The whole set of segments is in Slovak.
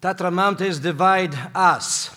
Tatra Mountains divide us,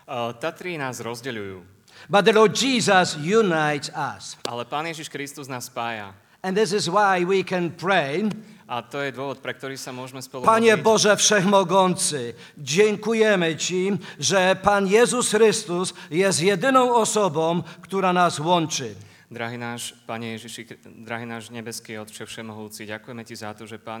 Uh, Tatry nás rozdeľujú, but the Lord Jesus unites us. ale Pán Ježiš Kristus nás spája. And this is why we can pray, A to je dôvod, pre ktorý sa môžeme spolu Panie modliť. Boże Wszechmogący, dziękujemy Ci, że Pan Jezus Chrystus jest jedyną osobą, która nas łączy. Drahý náš, Pane Ježiši, drahý náš nebeský Otče Všemohúci, ďakujeme Ti za to, že Pán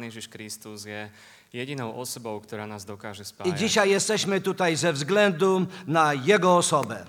Ježiš Kristus je jedinou osobou, ktorá nás dokáže I spájať. dzisiaj jesteśmy tutaj ze względu na Jego osobę.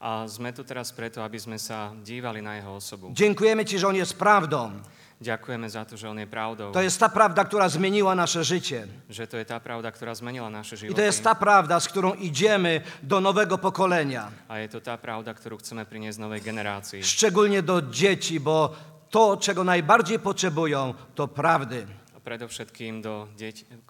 A sme tu teraz preto, aby sme sa dívali na Jeho osobu. Dziękujemy Ci, że On jest prawdą. Ďakujeme za to, že On je pravdou, To jest ta prawda, która zmieniła nasze życie. že to je tá pravda, ktorá zmenila naše I to jest ta prawda, z którą idziemy do nowego pokolenia. A je to tá pravda, ktorú chceme priniesť novej generácii. Szczególnie do dzieci, bo to, czego najbardziej potrzebują, to prawdy. Predovšetkým do deť,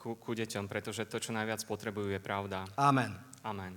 ku, ku deťom, pretože to, čo najviac potrebujú, je pravda. Amen. Amen.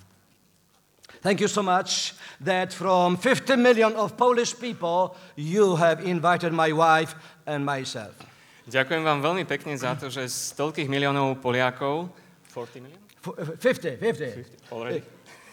Thank you so much that from 50 million of Polish people, you have invited my wife and myself. Ďakujem vám veľmi pekne za to, že z toľkých miliónov Poliakov, 40 million? F- 50, 50. Already?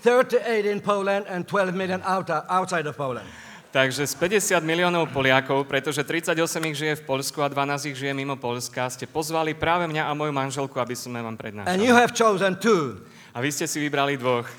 38 in Poland and 12 million out, outside of Poland. Takže z 50 miliónov Poliakov, pretože 38 ich žije v Polsku a 12 ich žije mimo Polska, ste pozvali práve mňa a moju manželku, aby sme vám And you prednášali. have chosen two. A vy ste si vybrali dvoch.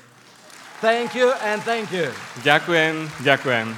Thank you and thank you. Ďakujem, ďakujem.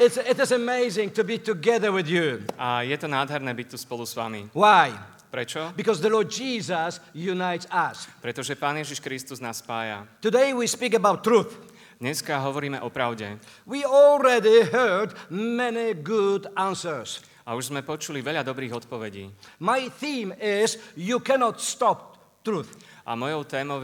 It's, it is amazing to be together with you. A je to nádherné byť tu spolu s vami. Why? Prečo? Because the Lord Jesus unites us. Pretože Pán Ježiš Kristus nás spája. Today we speak about truth. Dneska hovoríme o pravde. We already heard many good answers. A už sme počuli veľa dobrých odpovedí. My theme is you cannot stop truth. A mojou témou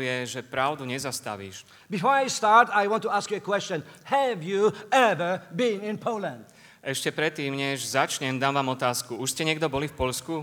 je, že pravdu nezastavíš. Before I start, I want to ask you a question. Have you ever been in Poland? Ešte predtým, než začnem, dám vám otázku. Už ste niekto boli v Polsku?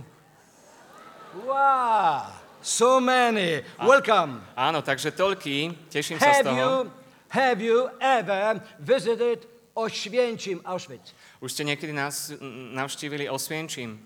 Wow, so many. Welcome. Áno, takže toľký, teším sa z Have toho. you, have you ever visited Oświęcim, Auschwitz? Už ste niekedy nás navštívili Osvienčím?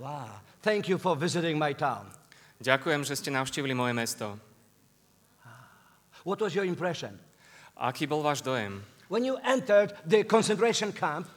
Wow. Thank you for visiting my town. Ďakujem, že ste navštívili moje mesto. What was your impression? Aký bol váš dojem? When you entered the concentration camp,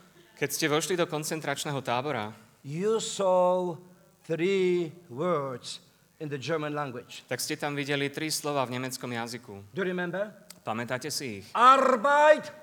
Keď ste vošli do koncentračného tábora, you saw three words in the German language. tak ste tam videli tri slova v nemeckom jazyku. Do you remember? Pamätáte si ich? Arbeit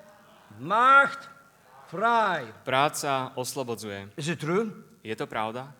macht frei. Práca oslobodzuje. Is it true? Je to pravda?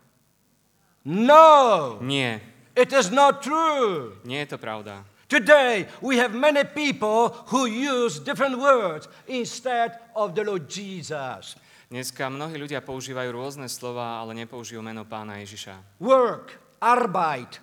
No, Nie. it is not true. Nie je to pravda. Today, we have many people who use different words instead of the Lord Jesus. Dneska mnohí ľudia používajú rôzne slova, ale nepoužijú meno pána Ježiša. Work, Arbeit,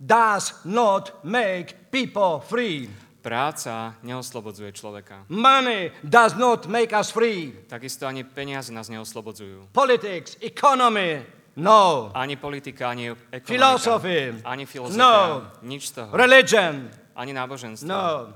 does not make people free. Práca neoslobodzuje človeka. Money does not make us free. Takisto ani peniaze nás neoslobodzujú. Politics, economy, no. Ani politika, ani ekonomika. Philosophy. Ani filozofia. No. Nič z toho. Religion, Ani náboženstvo. no.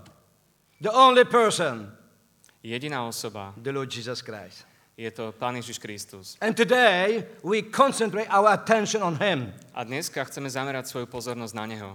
The only person, Jediná osoba the Lord Jesus Christ. je to Pán Ježiš Kristus. And today, we concentrate our attention on Him. A dneska chceme zamerať svoju pozornosť na Neho.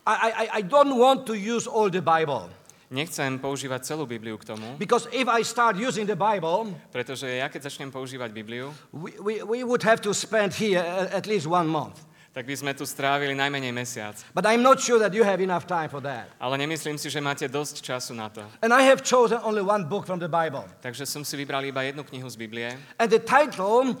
I, I, I don't want to use all the Bible. Nechcem používať celú Bibliu k tomu, Because if I start using the Bible, pretože ja keď začnem používať Bibliu, we, we, we would have to spend here at least one month. tak by sme tu strávili najmenej mesiac. But I'm not sure that you have enough time for that. Ale nemyslím si, že máte dosť času na to. And I have chosen only one book from the Bible. Takže som si vybral iba jednu knihu z Biblie And the title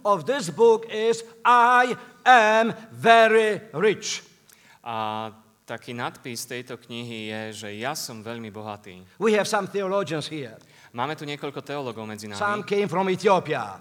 of this book is I Am Very Rich. a taký nadpis tejto knihy je, že ja som veľmi bohatý. We have some theologians here. Máme tu niekoľko teologov medzi Some nami. came from Ethiopia.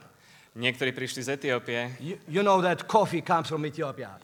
Niektorí prišli z Etiópie. You, you know that coffee comes from Ethiopia.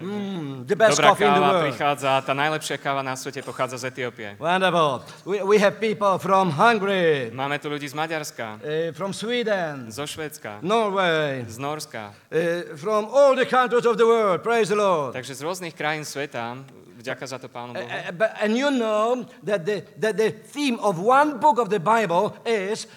Mm, the best Dobrá coffee in the world. prichádza, tá najlepšia káva na svete pochádza z Etiópie. Wonderful. We, we have people from Hungary, Máme tu ľudí z Maďarska, uh, from Sweden, zo Švédska, Norway, z Norska. uh, from all the countries of the world. Praise the Lord. Takže z rôznych krajín sveta, vďaka za to Pánu Bohu. Uh, and you know that the, that the theme of one book of the Bible is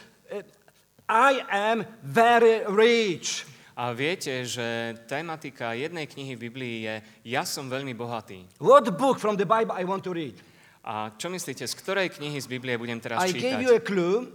I am very rich. A viete, že tematika jednej knihy v Biblii je Ja som veľmi bohatý. What book from the Bible I want to read? A čo myslíte, z ktorej knihy z Biblie budem teraz I gave čítať? you a clue.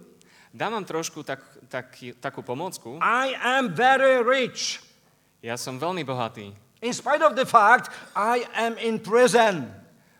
Dám vám trošku tak, tak, takú pomôcku. I am very rich. Ja som veľmi bohatý, In spite of the fact I am in prison.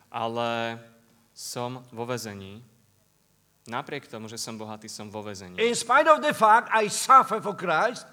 ale som vo vezení. Napriek tomu, že som bohatý, som vo vezení. In spite of the fact I suffer for Christ,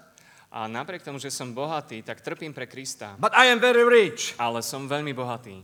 A napriek tomu, že som bohatý, tak trpím pre Krista. but I am very rich. Ale som veľmi bohatý.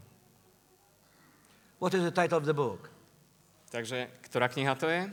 What is the title of the book? Takže, ktorá kniha to je?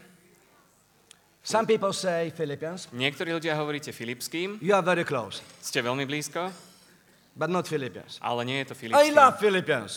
Some people say Philippians. Niektorí ľudia hovoríte Filipským, You are very close, ste veľmi blízko, but not Philippians. ale nie je to I Filipským. love Philippians.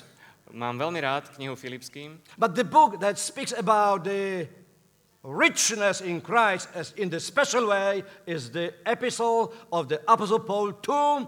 Mám veľmi rád knihu Filipským, But the book that speaks about the richness in Christ as in the special way is the epistle of the Apostle Paul to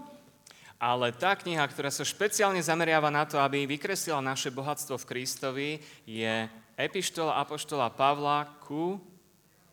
ale tá kniha, ktorá sa špeciálne zameriava na to, aby vykreslila naše bohatstvo v Kristovi, je Epištola Apoštola Pavla ku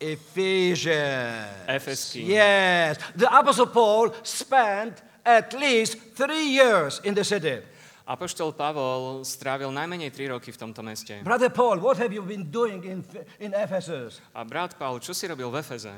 Ephesians. Efeským. Yes. The Apostle Paul spent at least three years in the city. Apoštol Pavol strávil najmenej 3 roky v tomto meste. Brother Paul, what have you been doing in, in Ephesus? A brat Paul, čo si robil v Efeze?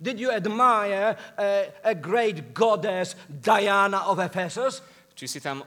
Did you admire a, a great goddess Diana of Ephesus? Či si tam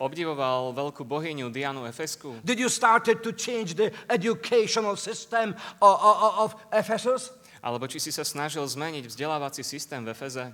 obdivoval veľkú bohyňu Dianu Efesku? Did you started to change the educational system of, of, of Ephesus? Alebo či si sa snažil zmeniť vzdelávací systém v Efeze?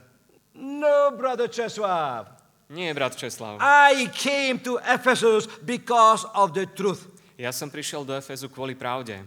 No, brother Czesław. Nie, brat Česlav. I came to Ephesus because of the truth. Ja som prišiel do Efezu kvôli pravde.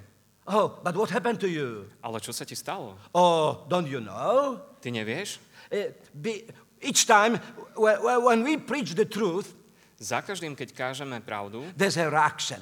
Oh, but what happened to you? Ale čo sa ti stalo? Oh, don't you know? Ty nevieš? Eh, be, each time wh- wh- when we preach the truth, Za každým, keď kážeme pravdu, there's a reaction.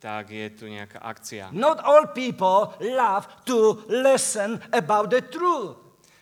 tak je tu nejaká akcia. Not all people love to listen about the truth.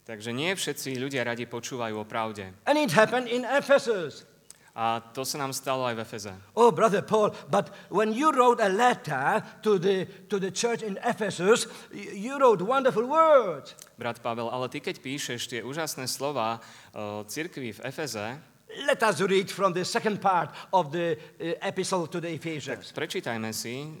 Takže nie všetci ľudia radi počúvajú o pravde. And it happened in Ephesus. A to sa nám stalo aj v Efeze. Oh, Brother Paul, but when you wrote a letter to the, to the church in Ephesus, you wrote wonderful words. Brat Pavel, ale ty keď píšeš tie úžasné slova o cirkvi v Efeze, Let us read from the second part of the uh, epistle to the Ephesians. prečítajme si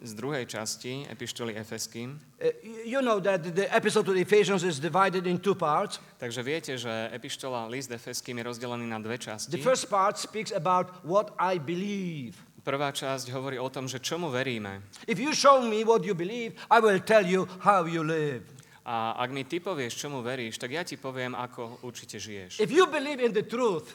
z druhej časti epištoly Efeským. Uh, you know that the epistle to the Ephesians is divided in two parts. Takže viete, že epištola list Efeským je rozdelený na dve The časti. first part speaks about what I believe. Prvá časť hovorí o tom, že čomu veríme. If you show me what you believe, I will tell you how you live. A ak mi ty povieš, čomu veríš, tak ja ti poviem, ako určite žiješ. If you believe in the truth,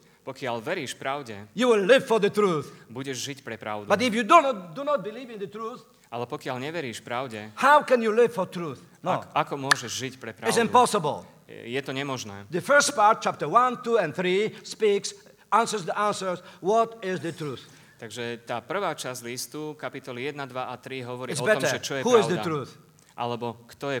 Pokiaľ veríš pravde, you will live for the truth. budeš žiť pre pravdu. But if you do not, do not believe in the truth, Ale pokiaľ neveríš pravde, how can you live for truth? No, ak, ako môžeš žiť pre it's pravdu? impossible. Je to nemožné. The first part, chapter 1, 2, and 3, speaks, answers the answers, what is the truth? Takže tá prvá časť listu, kapitoly 1, 2 a 3, hovorí It's o tom, že čo je Who is the pravda. truth? Alebo kto je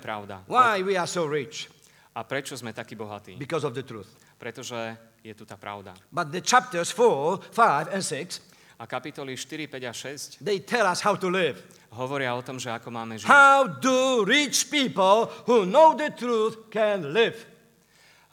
pravda. Why we are so rich? A prečo sme takí bohatí? Because of the truth. Pretože je tu tá pravda. But the chapters 4, 5, and 6, A kapitoly 4, 5 a 6 they tell us how to live. hovoria o tom, že ako máme žiť. How do rich people who know the truth can live?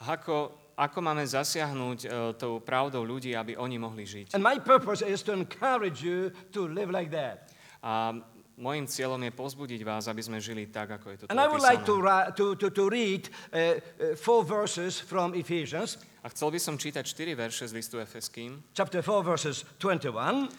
Ako, ako máme zasiahnuť e, tou pravdou ľudí, aby oni mohli žiť. And my purpose is to encourage you to live like that. A môjim cieľom je pozbudiť vás, aby sme žili tak, ako je to tu And I would like to, opísané. to, to, to read uh, uh, four verses from Ephesians, A chcel by som čítať 4 verše z listu Efeským. chapter 4, verses 21,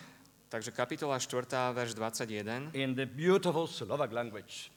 Takže kapitola 4, verš 21. in the beautiful Slovak language.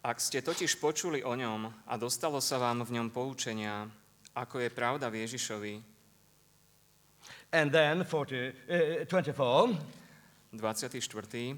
Ak ste totiž počuli o ňom a dostalo sa vám v ňom poučenia, ako je pravda v Ježišovi, And then 40, uh, 24, 24.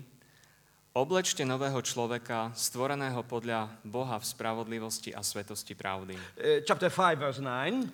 Oblečte nového človeka, stvoreného podľa Boha v spravodlivosti a svetosti pravdy. uh, chapter 5, verse 9,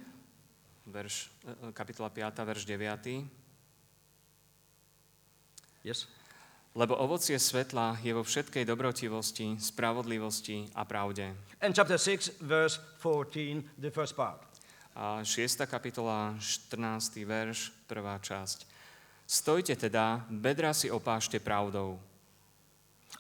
Verš, e, kapitola 5, verš 9. yes, Lebo ovocie svetla je vo všetkej dobrotivosti, spravodlivosti a pravde. and chapter 6, verse 14, the first part. A 6. kapitola, 14. verš, prvá časť. Stojte teda, bedra si opášte pravdou.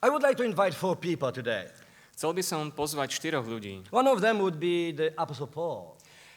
I would like to invite four people today. Chcel by som pozvať štyroch ľudí. One of them would be the Apostle Paul.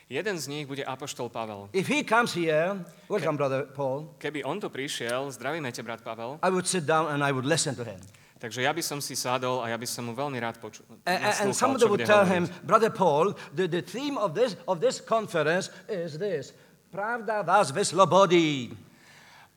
Jeden z nich bude Apoštol Pavel. If he comes here, welcome, Brother Paul, Keby on tu prišiel, zdravíme ťa, brat Pavel, I would sit down and I would listen to him. takže ja by som si sadol a ja by som mu veľmi rád počul. And, somebody would tell hovoriť. him, Brother Paul, the, the theme of this, of this conference is this Pravda vás vyslobodí.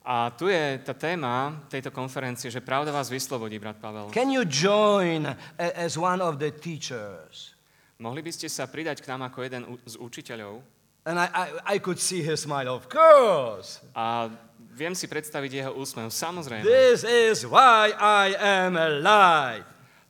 A tu je tá téma tejto konferencie, že pravda vás vyslobodí, brat Pavel. Can you join as one of the teachers? Mohli by ste sa pridať k nám ako jeden z učiteľov? And I, I, I could see his smile, of course. A viem si predstaviť jeho úsmev. Samozrejme. This is why I am alive.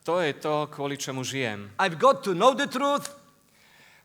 To je to, kvôli čomu žijem. I've got to know the truth,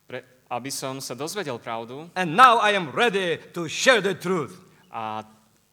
Pre, aby som sa dozvedel pravdu and now I am ready to share the truth. a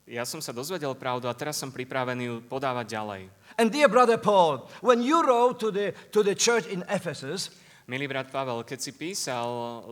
ja som sa dozvedel pravdu a teraz som pripravený ju podávať ďalej. And dear brother Paul, when you wrote to the, to the church in Ephesus, Milý brat Pavel, keď si písal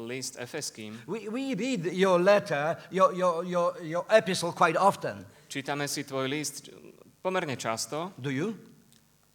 list Efeským, we, we read your letter, your, your, your, your epistle quite often. čítame si tvoj list pomerne často. Do you?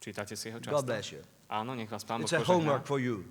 Čítate si ho God často? bless you. Áno, nech vás Pán Boh It's a homework for you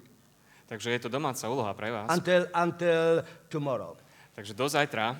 Takže je to domáca úloha pre vás. until, until tomorrow. Takže do zajtra.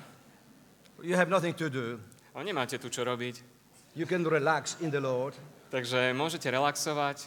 You have nothing to do. A nemáte tu čo robiť. You can relax in the Lord. Takže môžete relaxovať.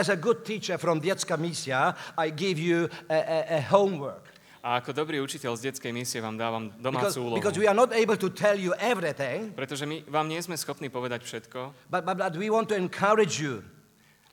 As a good teacher from Dietska Misia, I give you a, a, a homework. A ako dobrý učiteľ z detskej misie vám dávam Because, domácu úlohu. because we are not able to tell you everything, Pretože my vám nie sme schopní povedať všetko, but, but, but we want to encourage you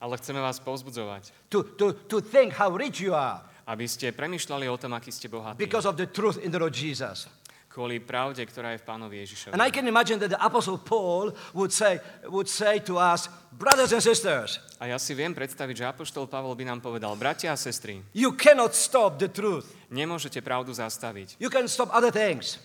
ale chceme vás povzbudzovať, to, to, to think how rich you are aby ste premyšľali o tom, aký ste bohatí. because of the truth in the Lord Jesus. Kvôli pravde, ktorá je v Pánovi Ježišovi. And I can imagine that the Apostle Paul would say, would say to us, brothers and sisters, A ja si viem predstaviť, že Apoštol Pavol by nám povedal, bratia a sestry, you cannot stop the truth. nemôžete pravdu zastaviť. You can stop other things,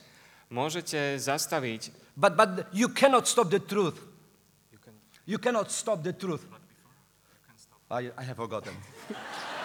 Môžete zastaviť, but, but you cannot stop the truth. You cannot stop the truth. I, I have forgotten.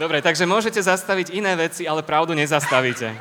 Dobre, takže môžete zastaviť iné veci, ale pravdu nezastavíte.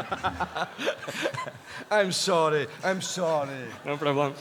I'm sorry. I'm sorry. No problém.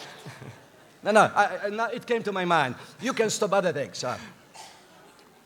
No, no, I, I, now it came to my mind. You can stop other things. Huh?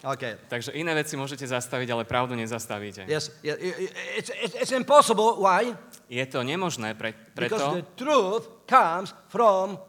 Okay. Takže iné veci môžete zastaviť, ale pravdu nezastavíte. Yes, i- it's, it's, impossible. Why? Je to nemožné pre, Because the preto, truth comes from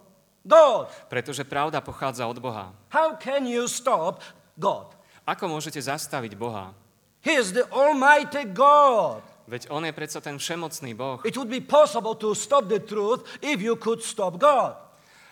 God. pretože pravda pochádza od Boha. How can you stop God? Ako môžete zastaviť Boha? He is the Almighty God. Veď On je predsa ten všemocný Boh. It would be possible to stop the truth if you could stop God.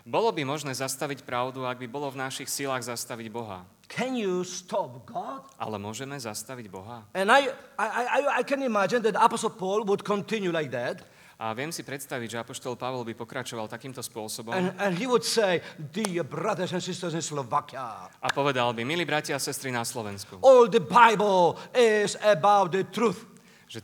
Bolo by možné zastaviť pravdu, ak by bolo v našich silách zastaviť Boha. Can you stop God? Ale môžeme zastaviť Boha? And I, I, I, I can imagine that Apostle Paul would continue like that. A viem si predstaviť, že Apoštol Pavol by pokračoval takýmto spôsobom And, and he would say, Dear brothers and sisters in Slovakia, a povedal by, milí bratia a sestry na Slovensku, all the Bible is about the truth. že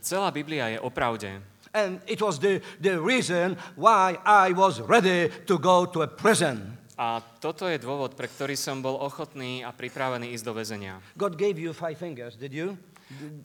celá Biblia je o pravde. And it was the, the reason why I was ready to go to a prison. A toto je dôvod, pre ktorý som bol ochotný a pripravený ísť do väzenia. God gave you five fingers, did you?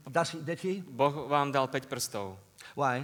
Does he, did he? Boh vám dal 5 prstov. Why?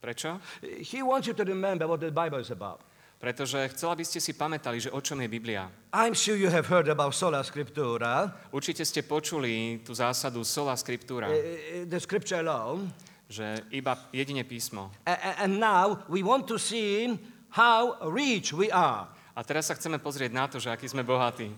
Prečo? He wants you to remember what the Bible is about. Pretože chcel, aby ste si pamätali, že o čom je Biblia. I'm sure you have heard about sola scriptura, Určite ste počuli tú zásadu sola scriptura, uh, the scripture alone. že iba jedine písmo. And now we want to see how rich we are. A teraz sa chceme pozrieť na to, že aký sme bohatí.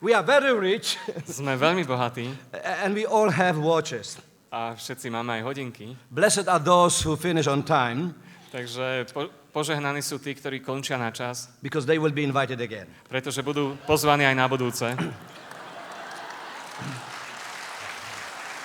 We are very rich, Sme veľmi bohatí and we all have watches. A všetci máme aj hodinky, Blessed are those who finish on time, takže po, požehnaní sú tí, ktorí končia na čas, because they will be invited again. pretože budú pozvaní aj na budúce.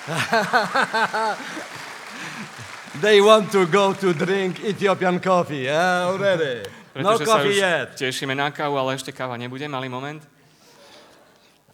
They want to go to drink Ethiopian coffee yeah, already. No Pretože sa coffee yet. tešíme na kávu, ale ešte káva nebude, malý moment.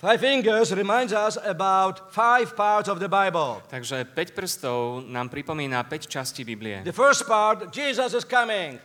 Five fingers reminds us about five parts of the Bible. Takže 5 prstov nám pripomína 5 častí Biblie. The first part, Jesus is coming,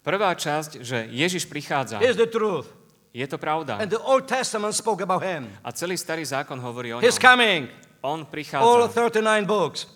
Prvá časť, že Ježiš prichádza. is the truth. Je to pravda. And the Old Testament spoke about him. A celý starý zákon hovorí o He's ňom. coming. On All prichádza. 39 books.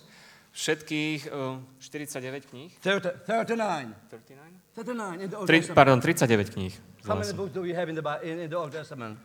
Všetkých uh, 49 kníh? 30, 39. 39? 39 in the Old Tri, Testament. pardon, 39 kníh. How many books do we have in the, in, in the Old Testament?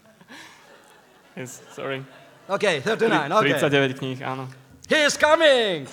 Yes, sorry. Okay, 39. Okay. 39 kníh, áno. He is coming.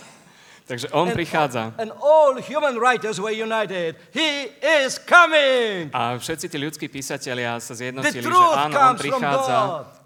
Takže on prichádza. And all human writers were united. He is coming. A všetci tí ľudskí písatelia sa zjednotili, že áno, on prichádza,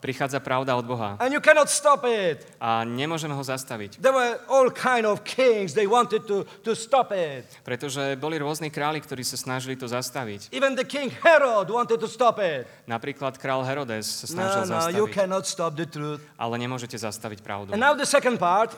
prichádza pravda od Boha. And you cannot stop it. A nemôžeme ho zastaviť, There were all kind of kings. They wanted to, to stop it. pretože boli rôzni králi, ktorí sa snažili to zastaviť. Even the king Herod wanted to stop it. Napríklad král Herodes sa No, snažil no, you zastaviť, cannot stop the truth. ale nemôžete zastaviť pravdu. And now the second part.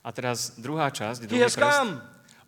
A teraz druhá časť, He druhý has prst. come.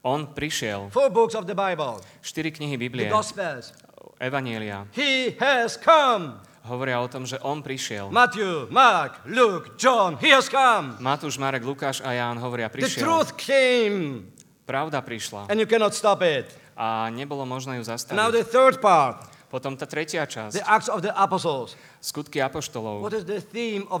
On prišiel. Four books of the Bible. Štyri knihy The Biblie, Gospels. Evanielia, He has come. hovoria o tom, že on prišiel. Matthew, Mark, Luke, John. He has come. Matúš, Marek, Lukáš a Ján hovoria, The prišiel. truth came. Pravda prišla And you cannot stop it. a nebolo možné ju And now zastaviť. the third part. Potom tá tretia The časť, Acts of the Apostles. skutky apoštolov. What is the theme of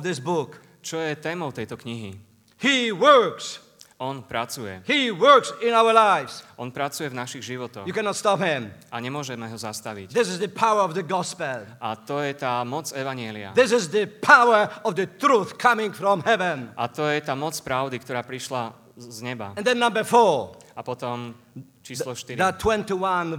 this book? Čo je témou tejto knihy? He works. On pracuje. He works in our lives. On pracuje v našich životoch You cannot stop him. a nemôžeme ho zastaviť. This is the power of the gospel. A to je tá moc Evanielia. This is the power of the truth coming from heaven. A to je tá moc pravdy, ktorá prišla z neba. And then number four, A potom číslo 4. there are 21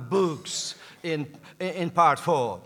books in, in, in part four.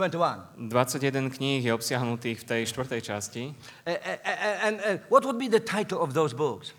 21. 21 kníh je obsiahnutých v tej štvrtej časti. A- a- a- And, and what would be the title of those books?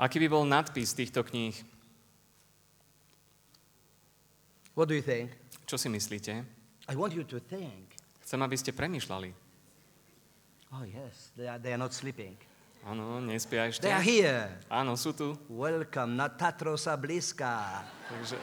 Aký by bol nadpis týchto kníh? What do you think? Čo si myslíte? I want you to think. Chcem, aby ste premýšľali. Oh, yes, they are, they are not sleeping. Áno, nespia ešte. They are here. Áno, sú tu. Welcome na Tatrosa Bliska. Takže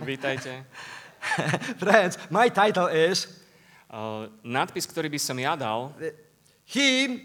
vítajte. Friends, my title is Uh, nadpis, ktorý by som ja dal, He,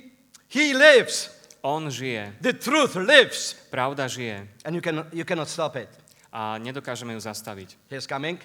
he lives. on žije. The truth lives. Pravda žije. And you, can, you cannot stop it. A nedokážeme ju zastaviť. He's coming.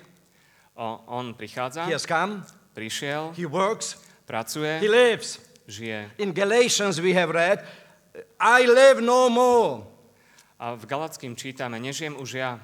O, on prichádza, He has come. prišiel, He works. He pracuje, lives. žije. In Galatians we have read, I live no more. A v Galackým čítame, nežijem už ja,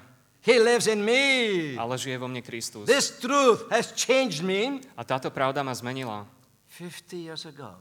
He lives in me. ale žije vo mne Kristus. This truth has changed me A táto pravda ma zmenila 50 years ago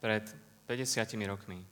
pred 50 rokmi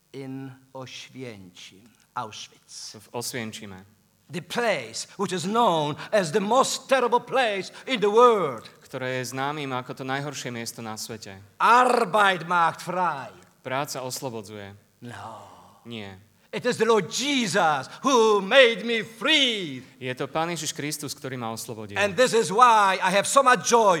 in Oświęcim, Auschwitz. v Osvienčime, The place which is known as the most terrible place in the world. ktoré je známym ako to najhoršie miesto na svete. Arbeit macht frei. Práca oslobodzuje. No. Nie. It is the Lord Jesus who made me free. Je to Pán Ježiš Kristus, ktorý ma oslobodil. And this is why I have so much joy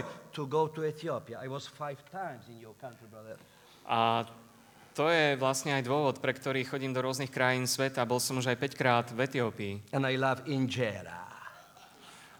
to go to Ethiopia. I was five times in your country, brother. A to je vlastne aj dôvod, pre ktorý chodím do rôznych krajín sveta. Bol som už aj 5 krát v Etiópii. And I love injera.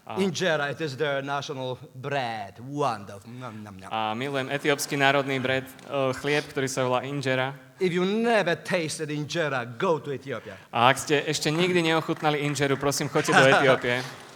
Injera, it is their national bread. Wonderful. Nom, nom, nom. A milujem etiópsky národný bred, o, chlieb, ktorý sa volá injera. If you never tasted injera, go to Ethiopia. A ak ste ešte nikdy neochutnali inžeru, prosím, choďte do Etiópie.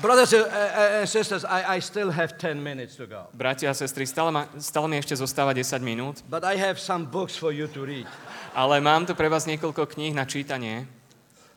Brothers uh, uh, and sisters, I, I still have 10 minutes to go. Bratia a sestry, stále, ma, stále mi ešte zostáva 10 minút, But I have some books for you to read. ale mám tu pre vás niekoľko kníh na čítanie.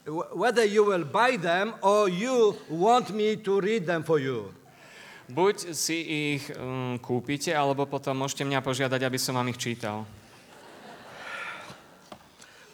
Wh- Whether you will buy them or you want me to read them for you. Buď si ich um, kúpite, alebo potom môžete mňa požiadať, aby som vám ich čítal.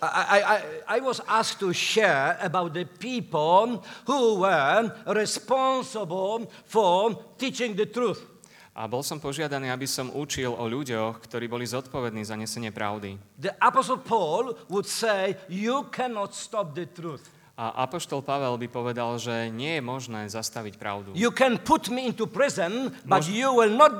I, I, I was asked to share about the people who were responsible for teaching the truth. A bol som požiadaný, aby som učil o ľuďoch, ktorí boli zodpovední za nesenie pravdy. The Apostle Paul would say, You cannot stop the truth. A Apoštol Pavel by povedal, že nie je možné zastaviť pravdu. You can put me into prison, but you will not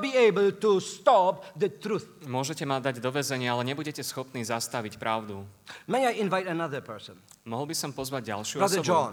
be able to stop the truth. Môžete ma dať do väzenia, ale nebudete schopní zastaviť pravdu. May I invite another person? Mohol by som pozvať ďalšiu Brother osobu? John.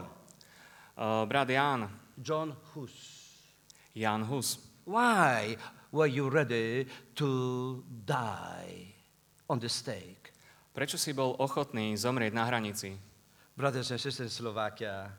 Uh, brat Ján. John Hus. Jan Hus. Why were you ready to die on the stake? Prečo si bol ochotný zomrieť na hranici? Brothers and sisters in Slovakia,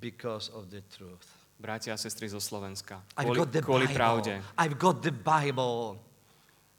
because of the truth. Bratia a sestry zo Slovenska. I've Kvôli, got the kvôli Bible. pravde. I've got the Bible.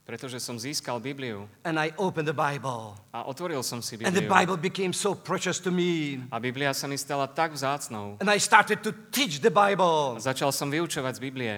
Pretože som získal Bibliu And I opened the Bible. a otvoril som si And the Bibliu. Bible became so precious to me. A Biblia sa mi stala tak vzácnou. And I started to teach the Bible A začal som vyučovať z Biblie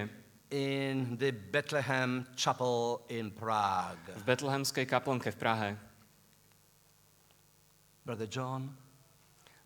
in the Bethlehem Chapel in Prague. v Betlehemskej kaplnke v Prahe. Brother John,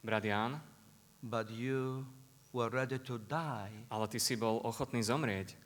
brat Ján, but you were ready to die. ale ty si bol ochotný zomrieť.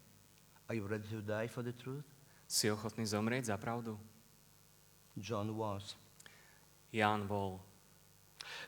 Are you ready to die for the truth? Si ochotný zomrieť za pravdu? John was. Ján bol.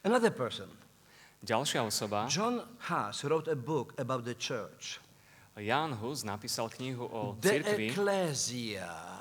Another person, Ďalšia osoba, John Huss, wrote a book about the church. Ján Hus, napísal knihu o The cirkvi, Ecclesia.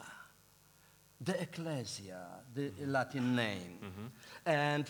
The Ecclesia, the Latin name. And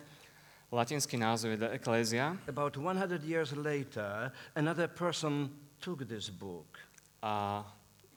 latinský názov je De Ecclesia, about 100 years later, another person took this book. a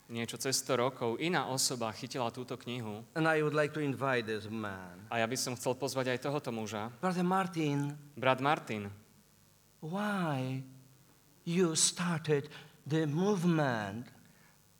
niečo cez 100 rokov iná osoba chytila túto knihu And I would like to invite this man. a ja by som chcel pozvať aj tohoto muža, Brother Martin, brat Martin. why you started the movement?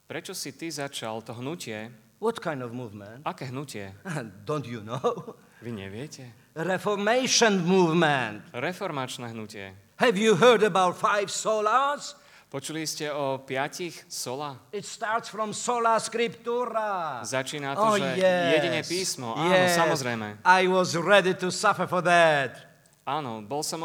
Prečo si ty začal to hnutie? What kind of movement? Aké hnutie? Don't you know? Vy neviete? Reformation movement. Reformačné hnutie. Have you heard about five solas? Počuli ste o piatich sola? It starts from sola scriptura. Začína to, Oh, že yes. jedine písmo. Áno, Yes. samozrejme. I was ready to suffer for that. Áno, bol som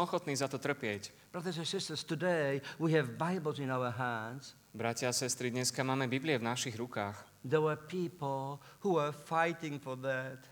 ochotný za to trpieť. Brothers and sisters, today we have Bibles in our hands. Bratia a sestry, dneska máme Biblie v našich rukách. There were people who were fighting for that.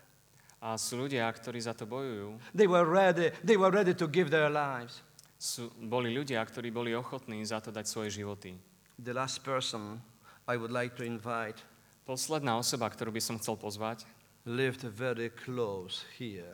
A sú ľudia, ktorí za to bojujú. They were ready, they were ready to give their lives. Sú, boli ľudia, ktorí boli ochotní za to dať svoje životy. The last person I would like to invite Posledná osoba, ktorú by som chcel pozvať, lived very close here.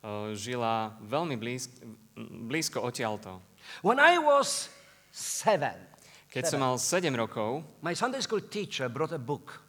eh, žila veľmi blízko, blízko odtiaľto. When I was seven, Keď som mal 7 rokov, my Sunday school teacher brought a book,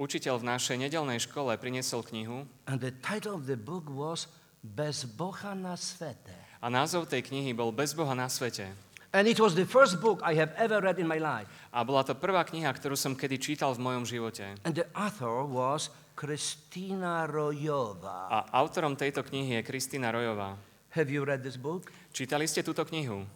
učiteľ v našej nedelnej škole priniesol knihu and the title of the book was Bez Boha na svete. A názov tej knihy bol Bez Boha na svete. And it was the first book I have ever read in my life. A bola to prvá kniha, ktorú som kedy čítal v mojom živote. And the author was Kristina Rojova. A autorom tejto knihy je Kristýna Rojová. Have you read this book? Čítali ste túto knihu?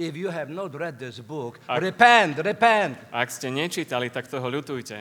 If you have not read this book, Ak- repent, repent. Ak ste nečítali, tak toho ľutujte.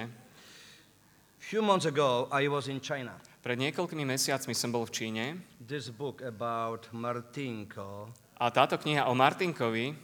few months ago, I was in China. Pred niekoľkými mesiacmi som bol v Číne This book about Martinko a táto kniha o Martinkovi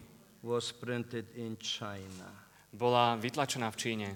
was printed in China. bola vytlačená v Číne.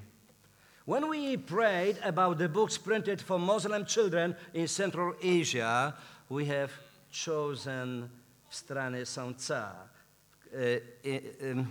When we prayed about the books printed for Muslim children in Central Asia, we have chosen Strane Samca. Uh, i- um,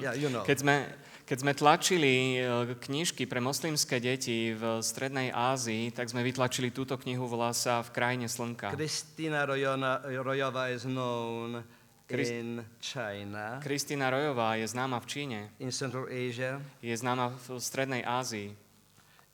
yeah, you know. Keď sme, keď sme tlačili e, knižky pre moslimské deti v Strednej Ázii, tak sme vytlačili túto knihu, volá sa V krajine slnka. Kristina Rojova is known in China, Kristýna Rojová je známa v Číne, in Central Asia, je známa v Strednej Ázii,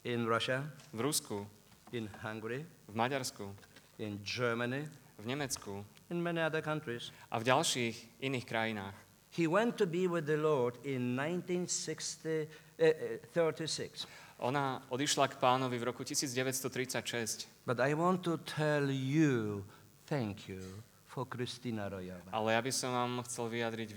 in Russia, v Rusku, in Hungary, v Maďarsku, in Germany, v Nemecku. In many other countries. a v ďalších iných krajinách. He went to be with the Lord in 1936. Ona odišla k pánovi v roku 1936, But I want to tell you thank you for Kristina Rojava. ale ja by som vám chcel vyjadriť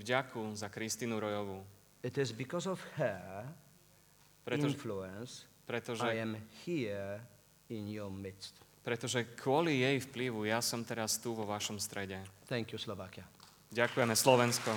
vďaku za Kristínu Rojovú, It is because of her pretože, influence pretože, I am here in your midst. pretože kvôli jej vplyvu ja som teraz tu vo vašom strede. Thank you, Slovakia. Ďakujeme Slovensko.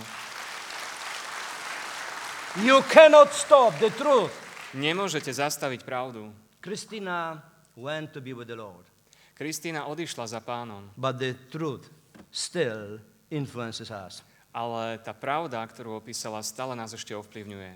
You cannot stop the truth. Nemôžete zastaviť pravdu. Christina went to be with the Lord, Kristína odišla za pánom, but the truth still influences us. ale tá pravda, ktorú opísala, stále nás ešte ovplyvňuje.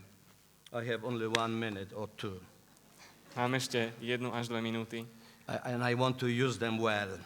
I have only one minute or two, Mám ešte jednu až dve minúty, I- and I want to use them well.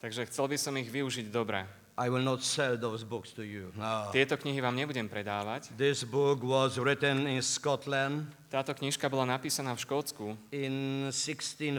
takže chcel by som ich využiť dobre. I will not sell those books to you. No. Tieto knihy vám nebudem predávať. This book was written in Scotland Táto knižka bola napísaná v Škótsku. in 1649.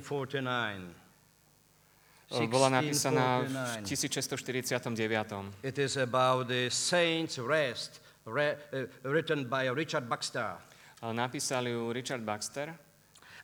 Bola napísaná v 1649. 1649. It is about the saints' rest, re- uh, written by Richard Baxter. Napísal ju Richard Baxter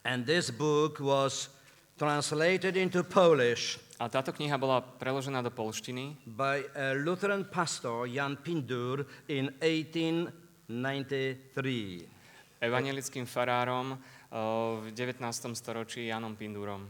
And this book was translated into Polish a táto kniha bola preložená do polštiny by a Lutheran pastor, Jan Pindur, in 1893. evangelickým farárom eh, v 19. storočí Janom Pindurom.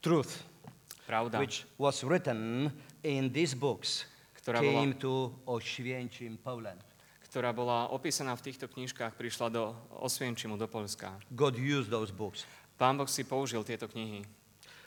Truth. pravda, which was written in these books, Ktorá bola- came to Oświęcim, Poland. ktorá bola opísaná v týchto knižkách, prišla do Osvienčimu, do Polska. God used those books. Pán Boh si použil tieto knihy.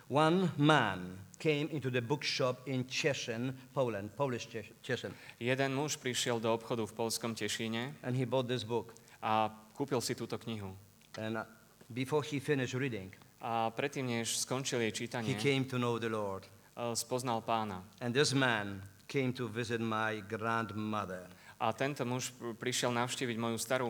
One man came into the bookshop in Cieszyn, Poland, Polish Cieszyn, Jeden muž prišiel do obchodu v polskom Tešíne and he bought this book. a kúpil si túto knihu. And uh, before he finished reading, A predtým, než skončil jej he čítanie, came to know the Lord. eh, spoznal pána. And this man came to visit my grandmother. A tento muž pr- prišiel navštíviť moju starú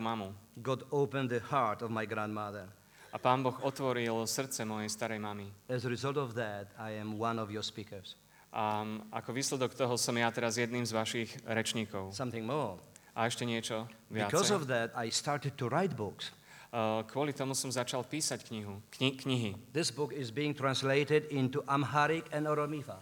mamu. God opened the heart of my grandmother. A pán Boh otvoril srdce mojej starej mamy. As a result of that, I am one of your speakers. A ako výsledok toho som ja teraz jedným z vašich rečníkov. Something more. A ešte niečo Because viacej. of that, I started to write books. Eh, Kvôli tomu som začal písať knihu, kni- knihy. This book is being translated into Amharic and Oromifa.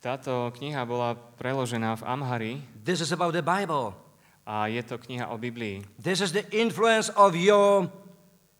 Táto kniha bola preložená v Amhari This is about the Bible. a je to kniha o Biblii. This is the influence of your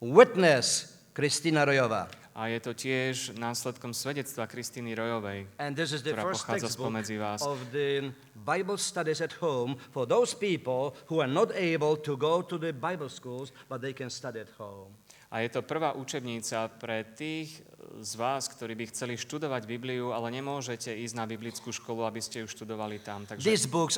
witness, Kristina Rojova. A je to tiež následkom svedectva Kristýny Rojovej. And this is the Ktorá first pochádza spomedzi vás. of the Bible studies at home for those people who are not able to go to the Bible schools, but they can study at home. A je to prvá učebnica pre tých z vás, ktorí by chceli študovať Bibliu, ale nemôžete ísť na biblickú školu, aby ste ju študovali tam. Takže These books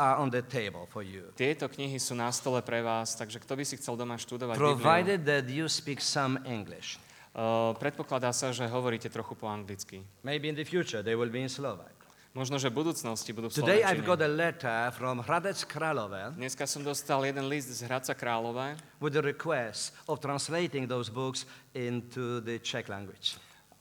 are on the table for you, tieto knihy sú na stole pre vás, takže kto by si chcel doma študovať Bibliu, provided that you speak some English. uh, predpokladá sa, že hovoríte trochu po anglicky. Maybe in the future they will be in Slovak. Možno, že v budúcnosti budú v Today I've got a letter from Hradec Králové Dneska som dostal jeden list z Hradca Králové with a request of translating those books into the Czech language.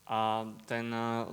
A ten, uh,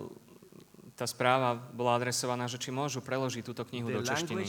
tá správa bola adresovaná, že či môžu preložiť túto knihu do češtiny,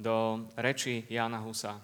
do reči Jána Husa.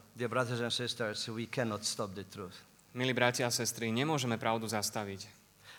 Milí bratia a sestry, nemôžeme pravdu zastaviť.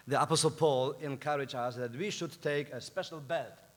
The Apostle Paul encouraged us that we should take a special belt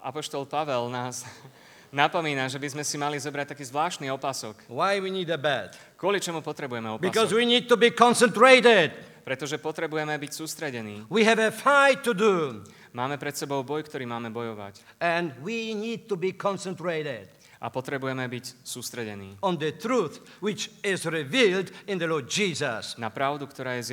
Apoštol Pavel nás napomína, že by sme si mali zobrať taký zvláštny opasok. Why we need a belt? Kvôli čomu potrebujeme Because opasok? we need to be concentrated. Pretože potrebujeme byť sústredení. We have a fight to do. Máme pred sebou boj, ktorý máme bojovať. And we need to be concentrated A potrebujeme byť sústredení on the truth which is revealed in the Lord Jesus. na pravdu, ktorá je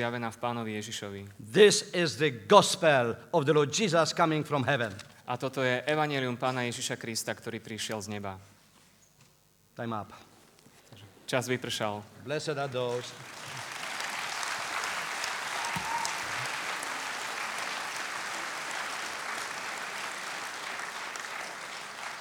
zjavená v Pánovi Ježišovi. This is the gospel of the Lord Jesus coming from heaven. A toto je evanelium Pána Ježiša Krista, ktorý prišiel z neba. Time up. Čas vypršal. Blessed are those.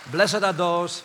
Blessed are those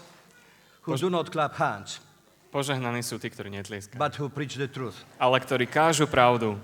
who do not clap hands, Požehnaní sú tí, ktorí netlieskajú, but who preach the truth. ale ktorí kážu pravdu.